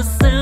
the sun.